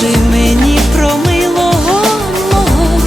Розкажи мені про милого мого.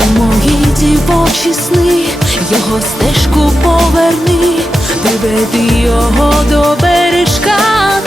У мої дівочі сни його стежку поверни, приведи його до бережка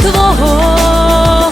твого,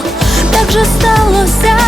так же сталося,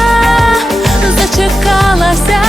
зачекалася,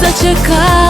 зачекалася.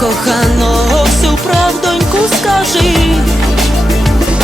Коханого всю правдоньку скажи,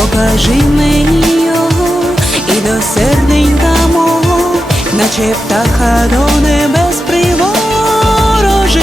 покажи мені його і до серденька мого, наче птаха до небес приворожи.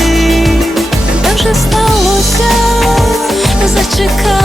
Та вже сталося, зачекай.